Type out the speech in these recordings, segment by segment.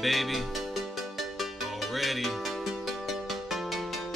baby. Already.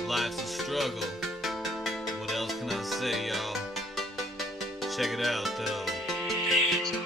Life's a struggle. What else can I say, y'all? Check it out, though.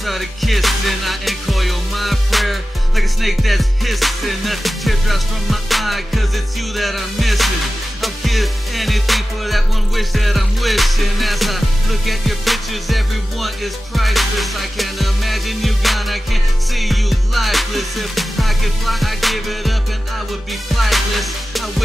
Started kissing. I encoil my prayer like a snake that's hissing. The teardrops from my eye, cause it's you that I'm missing. I'll give anything for that one wish that I'm wishing. As I look at your pictures, everyone is priceless. I can't imagine you gone, I can't see you lifeless. If I could fly, I'd give it up and I would be flightless. I wish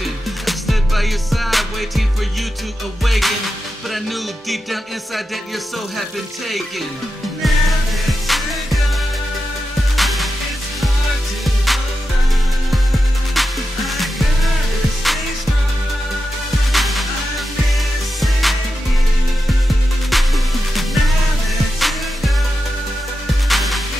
I stood by your side, waiting for you to awaken. But I knew deep down inside that your soul had been taken.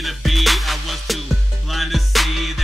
To be? I was too blind to see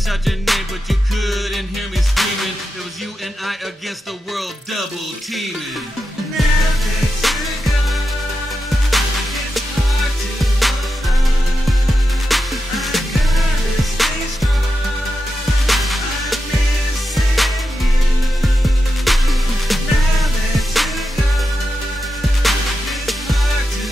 To shout your name, but you couldn't hear me screaming. It was you and I against the world, double teaming.